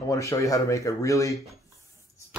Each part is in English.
I want to show you how to make a really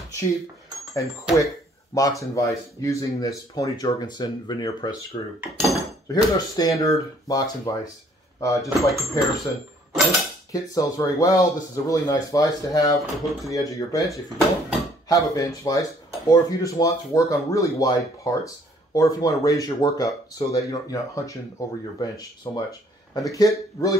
cheap and quick Moxon vise using this Pony Jorgensen veneer press screw. So here's our standard Moxon vise, uh, just by comparison. This kit sells very well. This is a really nice vise to have to hook to the edge of your bench if you don't have a bench vise, or if you just want to work on really wide parts, or if you want to raise your work up so that you don't, you're not hunching over your bench so much. And the kit really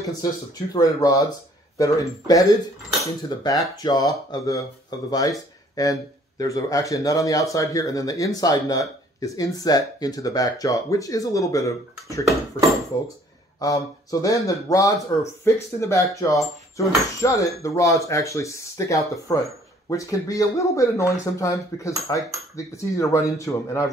consists of two threaded rods that are embedded into the back jaw of the, of the vise. And there's a, actually a nut on the outside here, and then the inside nut is inset into the back jaw, which is a little bit of tricky for some folks. Um, so then the rods are fixed in the back jaw. So when you shut it, the rods actually stick out the front, which can be a little bit annoying sometimes because I think it's easy to run into them, and I've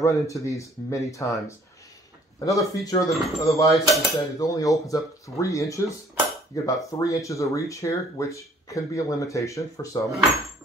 run into these many times. Another feature of the, of the vise is that it only opens up three inches. You get about three inches of reach here, which can be a limitation for some.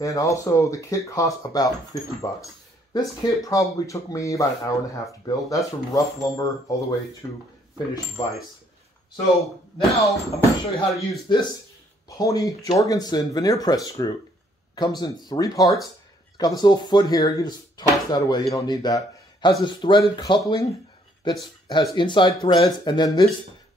And also the kit costs about 50 bucks. This kit probably took me about an hour and a half to build. That's from rough lumber all the way to finished vise. So now I'm going to show you how to use this Pony Jorgensen veneer press screw. Comes in three parts. It's got this little foot here. You just toss that away. You don't need that. Has this threaded coupling that has inside threads, and then this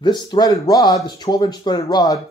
this threaded rod, this 12 inch threaded rod,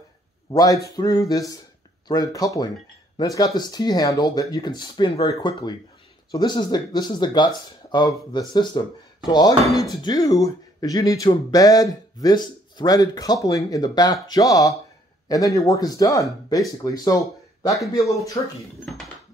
rides through this threaded coupling. And then it's got this T handle that you can spin very quickly. So this is the this is the guts of the system. So all you need to do is you need to embed this threaded coupling in the back jaw, and then your work is done, basically. So that can be a little tricky.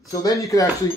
So then you can actually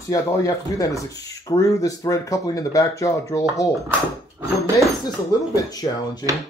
see all you have to do then is screw this thread coupling in the back jaw, drill a hole. So What makes this a little bit challenging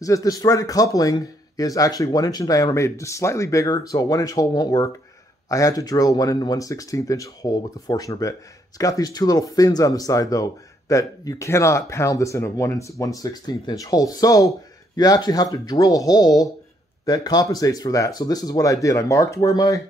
is that this threaded coupling is actually one inch in diameter, made just slightly bigger, so a one inch hole won't work. I had to drill a one and one sixteenth inch hole with the Forstner bit. It's got these two little fins on the side though, that you cannot pound this in a one and one sixteenth inch hole. So you actually have to drill a hole that compensates for that. So this is what I did. I marked where my,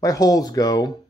my holes go,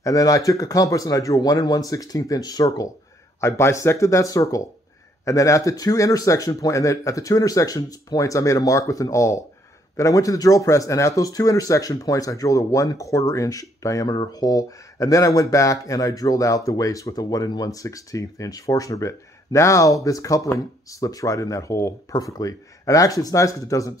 and then I took a compass and I drew a one and one sixteenth inch circle. I bisected that circle. And then at the two intersection point, and then at the two intersection points, I made a mark with an awl. Then I went to the drill press, and at those two intersection points, I drilled a one quarter inch diameter hole. And then I went back and I drilled out the waste with a one and one sixteenth inch Forstner bit. Now this coupling slips right in that hole perfectly. And actually it's nice because it doesn't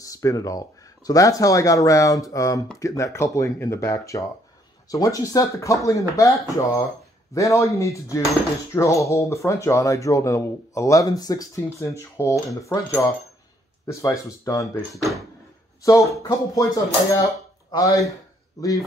spin at all. So that's how I got around um, getting that coupling in the back jaw. So once you set the coupling in the back jaw, then all you need to do is drill a hole in the front jaw. And I drilled an 11 16 inch hole in the front jaw. This vise was done basically. So a couple points on layout. I leave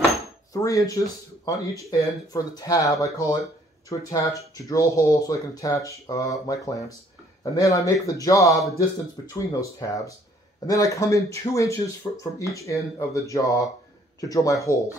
three inches on each end for the tab, I call it, to attach, to drill a hole so I can attach uh, my clamps. And then I make the jaw, the distance between those tabs. And then I come in two inches from each end of the jaw to drill my holes.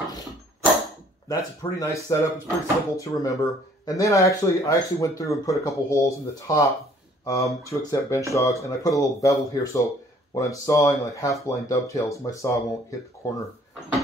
That's a pretty nice setup. It's pretty simple to remember. And then I actually I actually went through and put a couple holes in the top um, to accept bench dogs, and I put a little bevel here so when I'm sawing like half blind dovetails, my saw won't hit the corner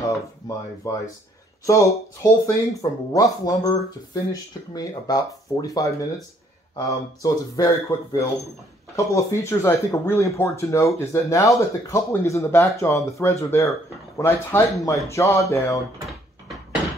of my vise. So this whole thing from rough lumber to finish took me about 45 minutes. Um, so it's a very quick build. A couple of features I think are really important to note is that now that the coupling is in the back jaw and the threads are there, when I tighten my jaw down,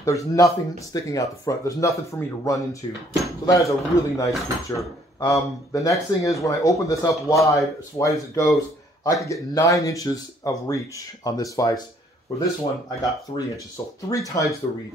there's nothing sticking out the front. There's nothing for me to run into. So that is a really nice feature. Um, the next thing is when I open this up wide, as wide as it goes, I could get nine inches of reach on this vise. For this one, I got three inches, so three times the reach.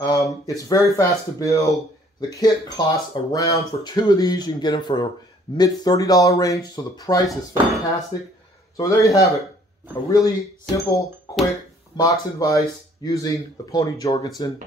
Um, it's very fast to build. The kit costs around, for two of these, you can get them for mid $30 range, so the price is fantastic. So there you have it. A really simple, quick Moxon vise using the Pony Jorgensen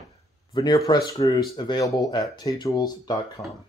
veneer press screws available at taytools.com.